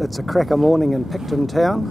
It's a cracker morning in Picton town.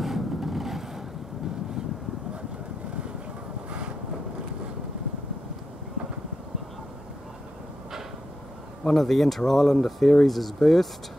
One of the inter-islander ferries is berthed.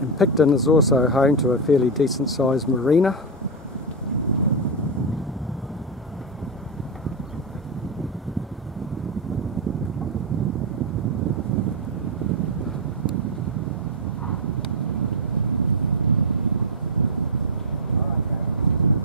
And Picton is also home to a fairly decent sized marina.